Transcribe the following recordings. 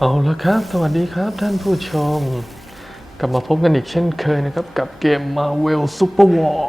เอาละครับ สวัสดีครับท่านผู้ชม กลับมาพบกันอีกเช่นเคยนะครับ กับเกม Marvel Super War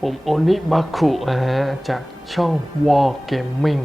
ผมโอนิบาคุนะฮะจากช่อง War Gaming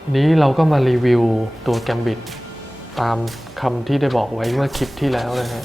วันนี้เราก็มารีวิวตัวแกมบิ t ตามคำที่ได้บอกไว้เมื่อคลิปที่แล้วนะฮะ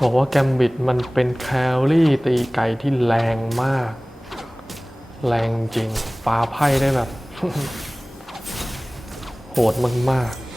บอกว่าแกมบิ t มันเป็นแคลรี่ตีไก่ที่แรงมาก แรงจริง ปาไพ่ได้แบบ โหดมากๆ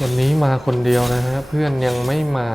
วันนี้มาคนเดียวนะฮะ เพื่อนยังไม่มา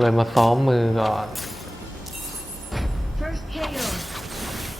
เลยมาซ้อมมือก่อน First KO.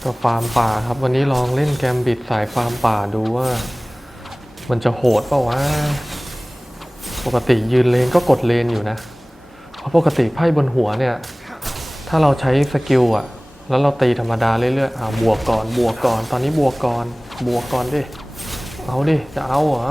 ก็ฟาร์มป่าครับ วันนี้ลองเล่นแกมบิดสายฟาร์มป่าดูว่า มันจะโหดเปล่าวะ ปกติยืนเลนก็กดเลนอยู่นะ เพราะปกติไพ่บนหัวเนี่ย ถ้าเราใช้สกิลอะแล้วเราตีธรรมดาเรื่อยๆอ่าบวกก่อนบวกก่อน ตอนนี้บวกก่อนบวกก่อนดิ เอาดิ จะเอาเหรอ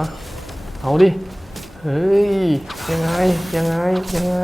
เอาดิ เฮ้ย ยังไง ยังไง ยังไง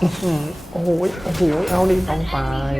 โอ้โหโอ้โหเอาดิ ต้องตาย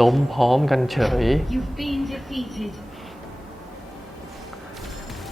ล้มพร้อมกันเฉย You've been defeated.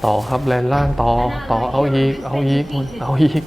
ต่อครับแลนล่างต่อต่อเอาอีก เอาอีกเอาอีก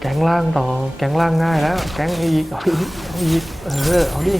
แก๊งล่างต่อ แก๊งล่างง่ายแล้ว แก๊งอีกเอาอีกเอาอีกเออเอาดิ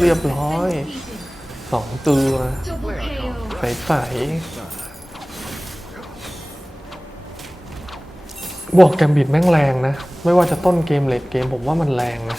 เรียบร้อยสองตัวใสใสบวกแกมบิดแม่งแรงนะ ไม่ว่าจะต้นเกมเลดเกมผมว่ามันแรงนะ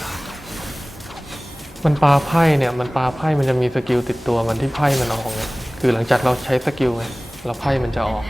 มันปาไพ่เนี่ย มันปาไพ่มันจะมีสกิลติดตัวมันที่ไพ่มันออกเนี่ยคือหลังจากเราใช้สกิลไงแล้วไพ่มันจะออก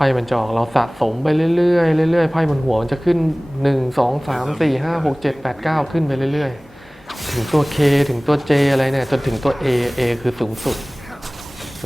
พ่มันจะออกเราสะสมไปเรื่อยๆเรื่อยๆไพ่บนหัวมันจะขึ้น 1 2 3 4 5 6 7 8 9 ขึ้นไปเรื่อยๆ ถึงตัว K ถึงตัว J อะไรเนี่ย จนถึงตัว A A คือสูงสุด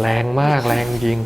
แรงมากแรงจริง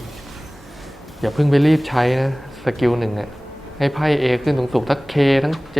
อย่าเพิ่งไปรีบใช้นะ สกิลหนึ่งเนี่ยให้ไพ่ A ขึ้นสูงสุดทั้ง K ทั้ง J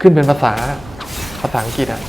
ขึ้นเป็นภาษาภาษาอังกฤษอะ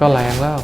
ก็แรงแล้ว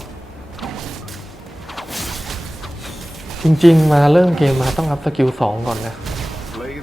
จริงๆ มาเริ่มเกมมาต้องอัพสกิลสองก่อนนะ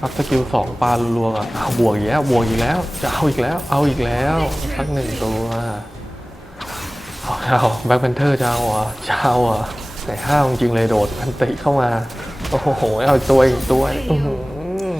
อัพสกิลสองปลารัวๆก่อนเอาบวกอีกแล้วบวกอีกแล้ว จะเอาอีกแล้ว เอาอีกแล้วสักหนึ่งตัวเอาเอาแบ็คแพนเทอร์จะเอาเหรอจะเอาเหรอแต่ห้าวจริงเลยโดดพันติเข้ามา โอ้โห เอาตัวอีกตัวอื้อหือ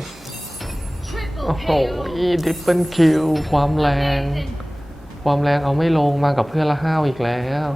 Triple โอ้โหดิปเปิลคิวความแรง ความแรงเอาไม่ลงมากับเพื่อนละห้าวอีกแล้ว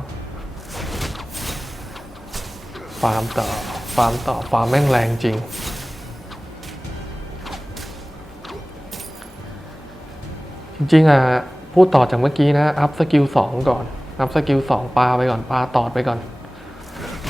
ฟาร์มต่อ ฟาร์มต่อฟาร์มแม่งแรงจริง จริงๆอะพูดต่อจากเมื่อกี้นะอัพสกิลสองก่อนอัพสกิลสองปลาไปก่อนปลาตอดไปก่อน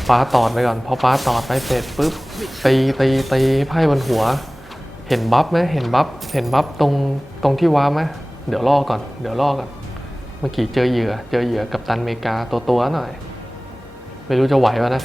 ปลาตอดไปก่อนพอปลาตอดไปเสร็จปุ๊บตีตีตีไพ่บนหัว เห็นบัฟไหมเห็นบัฟเห็นบัฟตรงตรงที่ว้าไหมเดี๋ยวล่อก่อนเดี๋ยวล่อก่อนเมื่อกี้เจอเหยื่อ เจอเหยื่อกับตันเมกาตัวตัวหน่อย ไม่รู้จะไหววะนะ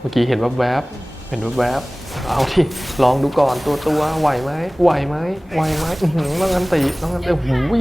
เมื่อกี้เห็นแวบๆเห็นแวบๆเอาที่ลองดูก่อนตัวตัวๆไหวไหมไหวไหมไหวไหมอื้อหือต้องกันตีต้องกันตีโอ้โหย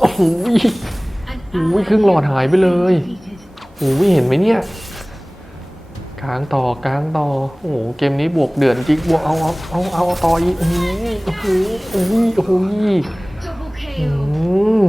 โอ้โหย An Ui, ally cưng lọt has hải been bên lời. defeated. โอ้โหเห็นไหมเนี่ยกลางต่อกลางต่อโอ้โหเกมนี้บวกเดือดจริงบวกเอาเอาเอาเอาเอาต่ออีกโอ้โหโอ้โหโอ้โหโอ้โห Double อื KO. ม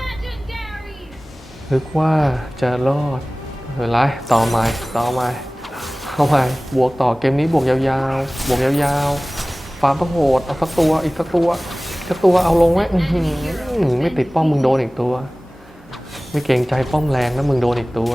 Legendary. นึกว่าจะรอดไม่ เป็นไรต่อม้ต่อม้เข้าไปบวกต่อเกมนี้บวกยาวๆ บวกยาวๆฟาร์มต้องโหดเอาสักตัวอีกสักตัวสักตัวเอาลงไหมอื้ไม่ติดป้อมมึงโดนอีกตัว ไม่เกรงใจป้อมแรงนะมึงโดนอีกตัว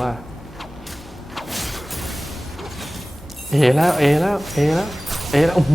เอแล้วเอแล้วเอแล้วเอแล้วโอ้โห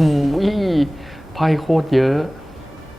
ไพ่โคตรเยอะ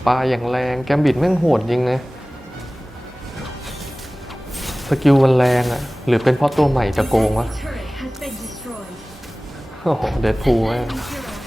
ปลาอย่างแรงแกมบิดแม่งโหดจริงนะ สกิลมันแรงอะหรือเป็นเพราะตัวใหม่จะโกงวะโอ้โหเดดพูลแม่ง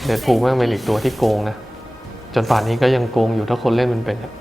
เดดพูลแม่งเป็นอีกตัวที่โกงนะ จนป่านนี้ก็ยังโกงอยู่ถ้าคนเล่นมันเป็นอะ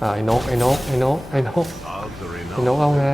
อ่าไอ้นกไอ้นกไอ้นกไอ้นกไอ้นกเอาไง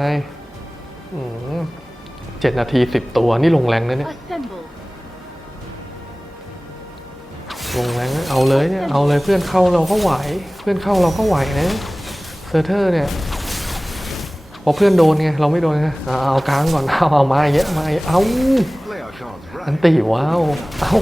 อืมเจ็ดนาทีสิบตัวนี่ลงแรงนะเนี่ยลงแรงนะเอาเลยเนี่ยเอาเลยเพื่อนเข้าเราก็ไหว เพื่อนเข้าเราก็ไหวนะเซอร์เทอร์เนี่ย อเพื่อนโดนไงเราไม่โดนไงเอาเอากลางก่อนเอาเอามาเยอะมาเยอะเอา Play our cards อัน right. ตีว้าวเอา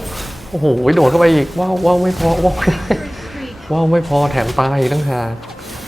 โอ้โหโดดเข้าไปอีกว้าวว้าวไม่พอว้าวไม่ได้ Victory streak. ว้าวไม่พอแถมตายอีกตั้งหาก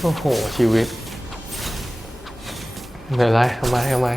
โอ้โหชีวิตไม่เป็นไรทำไมทำไม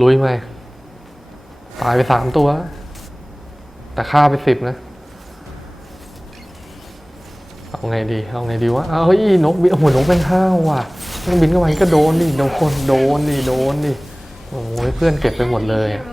ลุยไหมตายไปสามตัว แต่ฆ่าไปสิบนะเอาไงดี เอาไงดีวะ เอาเฮ้ยนกบินโอ้โหนกเป็นห้าวว่ะ นกบินเข้ามาก็โดนดิโดนโดนดิโดนดิโอ้ยเพื่อนเก็บไปหมดเลยอะ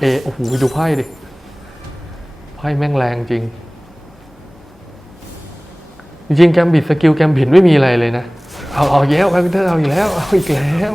เอโอ้โหดูไพ่ดิไพ่แม่งแรงจริง จริงแกมบิดสกิลแกมบิดไม่มีอะไรเลยนะ เอาเอาแย้วแพนเตอร์เอาอีกแล้วเอาอีกแล้ว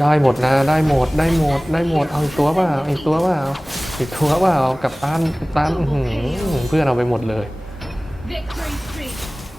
ได้หมดนะได้หมดได้หมดได้หมดเอาอีกตัวเปล่าเอาอีกตัวเปล่าอีกตัวเปล่ากับตันตันอื้อหือเพื่อนเอาไปหมดเลย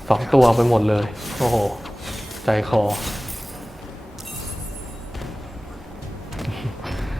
สองตัวไปหมดเลย โอ้โห ใจคอ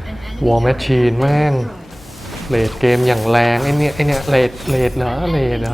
An enemy War turret Machine has been แม่งเลดเกมอย่างแรงไอเนี่ยไอเนี่ยเลดเลดเหรอเลดเหรอ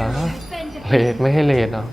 เลดไม่ให้เลดเหรอ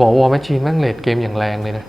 บอกวอลแมชชีนแม่งเลดเกมอย่างแรงเลยนะ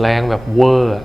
แรงแบบเวอร์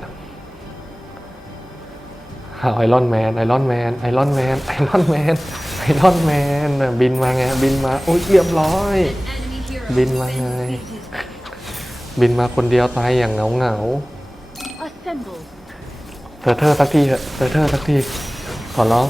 ไอรอนแมนไอรอนแมนไอรอนแมนไอรอนแมนไอรอนแมนบินมาไงบินมาโอ้ยเรียบร้อย Enemy hero Bin has mà been người. defeated. บินมาคนเดียวตายอย่างเหงาเหงา Assemble. เซอร์เทอร์สักทีเถอะเซอร์เทอร์สักที ขอร้อง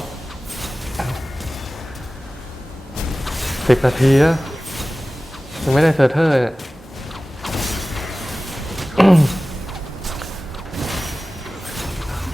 สิบนาทีแล้วยังไม่ได้เซอร์เทอร์เนี่ย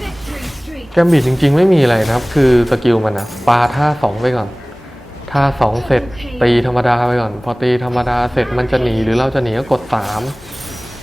Victory streak. แกมบิดจริง ๆ ไม่มีอะไรนะครับ คือสกิลมันนะปาท่าสองไปก่อน ท่าสองเสร็จตีธรรมดาไปก่อน พอตีธรรมดาเสร็จมันจะหนีหรือเราจะหนีก็กดสาม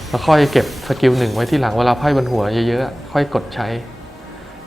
แล้วค่อยเก็บสกิลหนึ่งไว้ที่หลังเวลาไพ่บนหัวเยอะๆค่อยกดใช้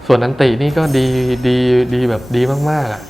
ส่วนอันตินี่ก็ดีดีดีแบบดีมากๆอะ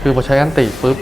คือพอใช้อันติปุ๊บ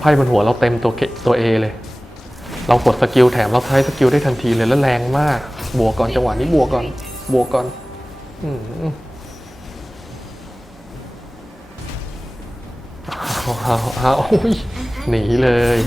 ไพ่บนหัวเราเต็มตัวเกตัวเอเลย เรากดสกิลแถมเราใช้สกิลได้ทันทีเลยแล้วแรงมาก บวกก่อนจังหวะนี้บวกก่อน บวกก่อน อืม เอาเอาเอาโอ้ยหนีเลย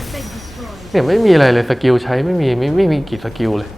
เนี่ยไม่มีอะไรเลยสกิลใช้ไม่มีไม่ไม่มีกี่สกิลเลย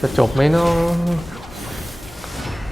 จะจบไหมเนาะ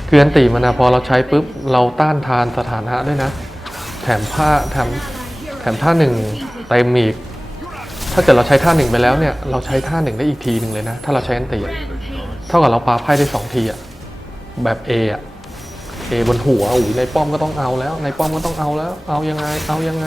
คืออันติมันนะพอเราใช้ปุ๊บเราต้านทานสถานะด้วยนะ แถมผ้าแถมแถมท่าหนึ่งเต็มอีก ถ้าเกิดเราใช้ท่าหนึ่งไปแล้วเนี่ย เราใช้ท่าหนึ่งได้อีกทีหนึ่งเลยนะ ถ้าเราใช้อันติเท่ากับเราปาไพ่ได้สองทีอะแบบเออะ เอบนหัวอุ้ยในป้อมก็ต้องเอาแล้ว ในป้อมก็ต้องเอาแล้ว เอายังไง เอายังไง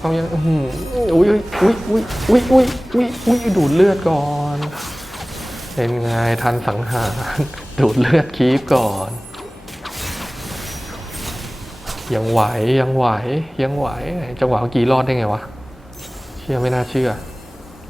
เอายังอืมอุ้ยอุ้ยอุ้ยอุ้ยอุ้ยอุ้ยอุ้ยดูดเลือดก่อน เป็นไงทันสังหารดูดเลือดคีบก่อน ยังไหวยังไหวยังไหวจังหวะเมื่อกี้รอดได้ไงวะ เชื่อไม่น่าเชื่อ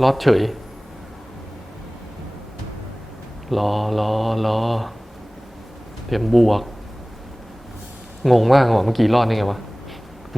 รอดเฉย รอรอรอเตรียมบวก งงมากว่ะเมื่อกี้รอดได้ไงวะ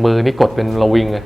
มือนี่กดเป็นระวิงเลย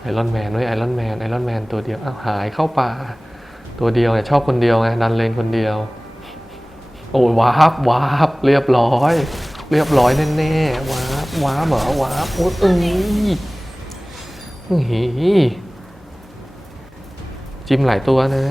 ไอรอนแมนไว้ไอรอนแมนไอรอนแมนตัวเดียวอ้าวหายเข้าป่า ตัวเดียวไงชอบคนเดียวไงดันเลนคนเดียว โอ้ยวาร์ปวาร์ปเรียบร้อย เรียบร้อยแน่ๆวาร์ปวาร์ปเหรอวาร์ปโอ้ยเอ้ยจิ้มหลายตัวนะ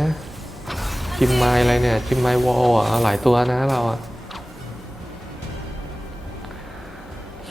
จิมไมล์อะไรเนี่ย จิมไมล์วอลอะหลายตัวนะเราอะ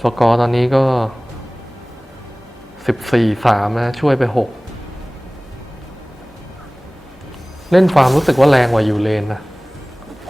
สกอร์ตอนนี้ก็สิบสี่สามนะ ช่วยไปหกเล่นฟาร์มรู้สึกว่าแรงกว่าอยู่เลนนะ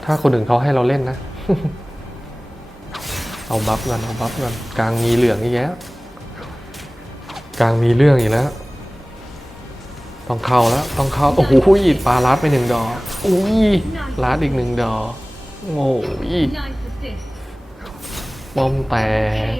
ถ้าคนอื่นเขาให้เราเล่นนะ เอาบัฟกันเอาบัฟกันกลางมีเหลืองอีกแล้วกลางมีเรื่องอีกแล้ว ต้องเข้าแล้ว ต้องเข้า โอ้โหปลาลัดไปหนึ่งดอก อุ้ยลัดอีกหนึ่งดอกโอ้ย ป้อมแตก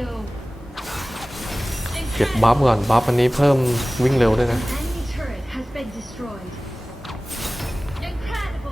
เก็บบัฟก่อนบัฟอันนี้เพิ่มวิ่งเร็วด้วยนะ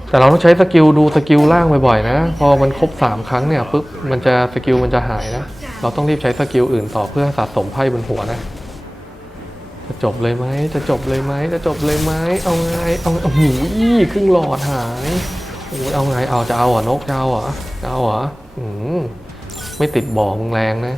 แต่เราต้องใช้สกิลดูสกิลล่างบ่อยๆนะ พอมันครบสามครั้งเนี่ยปุ๊บมันจะสกิลมันจะหายนะ เราต้องรีบใช้สกิลอื่นต่อเพื่อสะสมไพ่บนหัวนะจะจบเลยไหมจะจบเลยไหมจะจบเลยไหมเอาไงเอาโอ้โหครึ่งหลอดหายโอ้ยเอาไงเอาจะเอาเหรอนกจะเอาเหรอจะเอาเหรออืม ไม่ติดบ่อมึงแรงนะ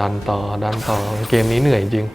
ดันต่อ ดันต่อ เกมนี้เหนื่อยจริง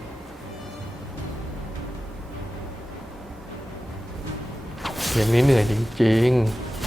เกมนี้เหนื่อยจริง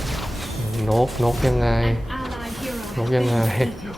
ๆอืมนก นกยังไง An allied hero has Nấu been dân này. defeated.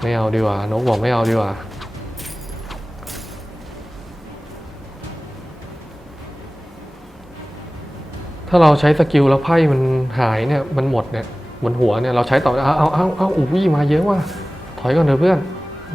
ไม่เอาดีกว่า นกบอกไม่เอาดีกว่า ถ้าเราใช้สกิลแล้วไพ่มันหายเนี่ยมันหมดเนี่ยบนหัวเนี่ยเราใช้ต่อเอาเอาเอาเอาอุ้ยมาเยอะว่ะถอยก่อนเถอะเพื่อน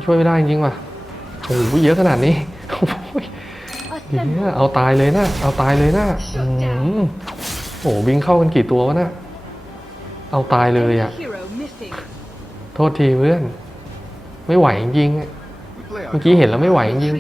ช่วยไม่ได้จริงว่ะโอ้โหเยอะขนาดนี้โอ้ยเดี๋ยเอาตายเลยนะ เอาตายเลยนะโอ้โหวิ่งเข้ากันกี่ตัววะนะเอาตายเลยอะโทษทีเพื่อน ไม่ไหวจริงเมื่อกี้เห็นแล้วไม่ไหวจริง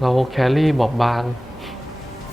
เราแครี่บอบบาง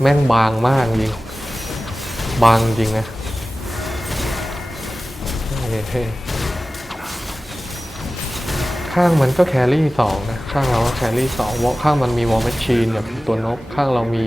แม่งบางมากจริง บางจริงนะเฮ้ยข้างมันก็แครี่สองนะ ข้างเราก็แครี่สองข้างมันมีวอลแมชชีนกับตัวนก ข้างเรามี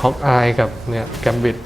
ฮอกอายกับเนี่ยแกมบิด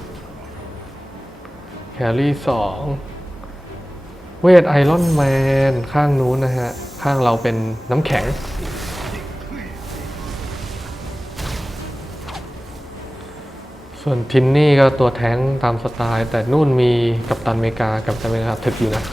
แครี่สองเวทไอรอนแมนข้างนู้นนะฮะ ข้างเราเป็นน้ำแข็ง ส่วนทินนี่ก็ตัวแท้งตามสไตล์ แต่นู่นมีกัปตันเมกากับกัปตันเมกาถึกอยู่นะ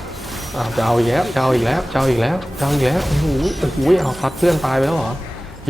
จะเอาอีกแล้วจะเอาอีกแล้วจะเอาอีกแล้วจะเอาอีกแล้วโอ้โหโอ้โหเอาซัดเพื่อนตายไปแล้วเหรอ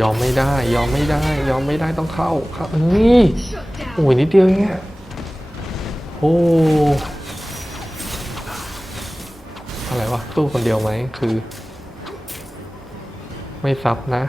ยอมไม่ได้ยอมไม่ได้ ยอมไม่ได้ต้องเข้าครับนี่โอ้ยนิดเดียวเองอะโอ้อะไรวะสู้คนเดียวไหมคือ ไม่ซับนะ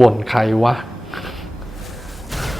บ่นใครวะ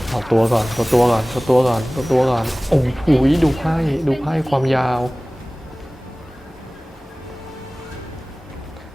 เอาตัวก่อนตัวตัวก่อนตัวตัวก่อนตัวตัวก่อนโอ้โหดูไพ่ดูไพ่ความยาว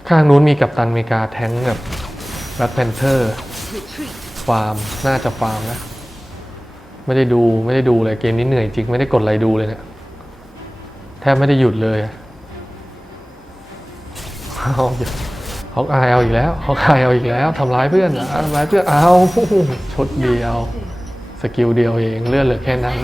ข้างนู้นมีกัปตันเมกาแท้งกับแบล็คแพนเทอร์ฟาร์มน่าจะฟาร์มนะ ไม่ได้ดูไม่ได้ดูเลยเกมนี้เหนื่อยจริง ไม่ได้กดอะไรดูเลยเนี่ยแทบไม่ได้หยุดเลยเอา ฮอกอายเอาอีกแล้วฮอกอายเอาอีกแล้วทำร้ายเพื่อนทำร้ายเพื่อนเอาชดเดียว สกิลเดียวเองเลื่อนเหลือแค่นั้น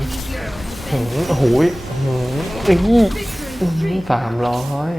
หื been มโอ้โหยหืมอี victory streak. สามร้อย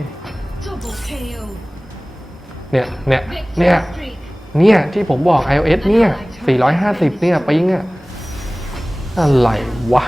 เนี่ยเนี่ยเนี่ยเนี่ยที่ผมบอก iOS เนี่ย 450 เนี่ยปิงอะอะไรวะ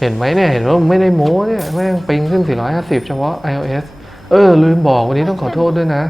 เห็นไหมเนี่ย เห็นว่าไม่ได้โม้เนี่ย แม่งปิงขึ้น 450 เฉพาะ iOS เออ ลืมบอกวันนี้ต้องขอโทษด้วยนะ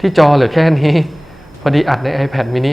ที่จอเหลือแค่นี้ พอดีอัดใน iPad mini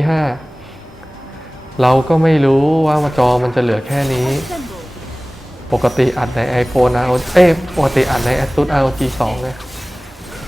5 เราก็ไม่รู้ว่าจอมันจะเหลือแค่นี้ ปกติอัดใน iPhone นะเอ้ยปกติอัดใน ASUS ROG 2ไง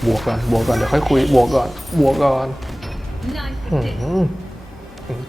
บวกก่อนบวกก่อนเดี๋ยวค่อยคุยบวกก่อนบวกก่อน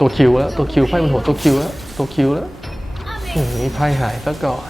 ตัวคิวแล้วตัวคิวไพ่บนหัวตัวคิวแล้วตัวคิวแล้วอืม Amazing. นี่ไพ่หายซะก่อน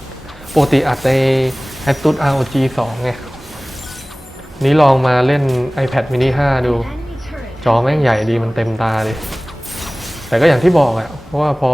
ปกติอัดใน ASUS ROG 2ไง นี่ลองมาเล่น iPad mini 5 ดู จอแม่งใหญ่ดีมันเต็มตาเลย แต่ก็อย่างที่บอกอะเพราะว่าพอ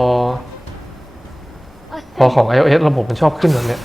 พอของ iOS ระบบมันชอบขึ้นแบบเนี้ย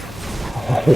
โอ้โห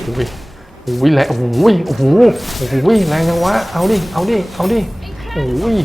โอ้โหแรงโอ้โหโอ้โหโอ้โหแรงจังวะเอาดิ เอาดิ เอาดิโอ้ย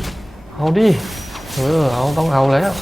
เอาดิ เออ เอาต้องเอาแล้ว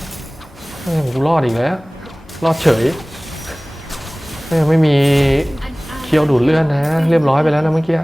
แม่งกูรอดอีกแล้ว รอดเฉยแม่ไม่มีเคี้ยวดูดเลือดนะ เรียบร้อยไปแล้วนะเมื่อกี้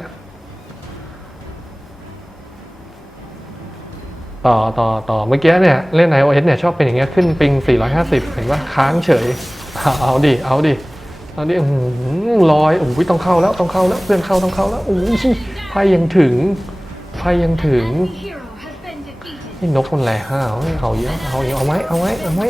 ต่อต่อต่อเมื่อกี้เนี่ยเล่น iOS เนี่ยชอบเป็นอย่างเงี้ยขึ้นปิง 450 เห็นว่าค้างเฉย เอาเอาดิ เอาดิ เอาดิหือลอยโอ้ยต้องเข้าแล้วต้องเข้าแล้วเพื่อนเข้าต้องเข้าแล้วโอ้ยไพ่ยังถึงไพ่ยังถึงนี่นกมันแหล่ห้าวเฮ้ยเอาเยอะเอาเยอะเอาไหมเอาไหมเอาไหม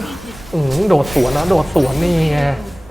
อืมโดดสวนนะโดดสวนนี่ไง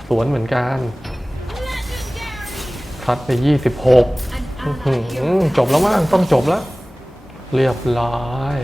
สวนเหมือนกันซัดไปยี่สิบหกจบแล้วมั้งต้องจบแล้ว เรียบร้อย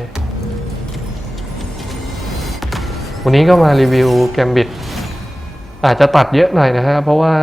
วันนี้ก็มารีวิวแกมบิดอาจจะตัดเยอะหน่อยนะฮะ เพราะว่า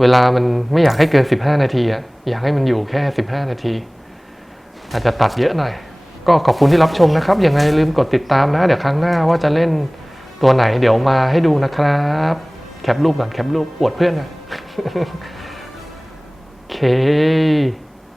เวลามันไม่อยากให้เกิน 15 นาทีอะอยากให้มันอยู่แค่ 15 นาที อาจจะตัดเยอะหน่อย ก็ขอบคุณที่รับชมนะครับ ยังไงลืมกดติดตามนะ เดี๋ยวครั้งหน้าว่าจะเล่นตัวไหนเดี๋ยวมาให้ดูนะครับ แคปรูปก่อนแคปรูปอวดเพื่อนนะโอเค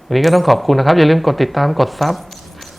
วันนี้ก็ต้องขอบคุณนะครับ อย่าลืมกดติดตามกดซับ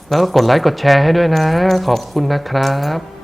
แล้วก็กดไลค์กดแชร์ให้ด้วยนะ ขอบคุณนะครับ